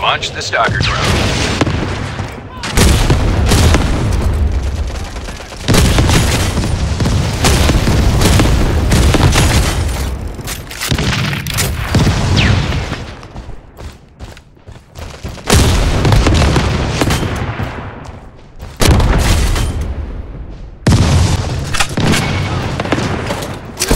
Launch the stalker drone.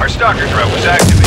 Our stalker drone was activated.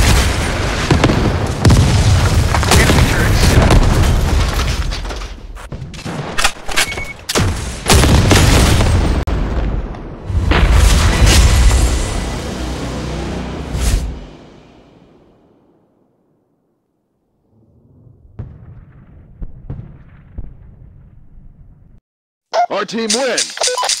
Our team wins.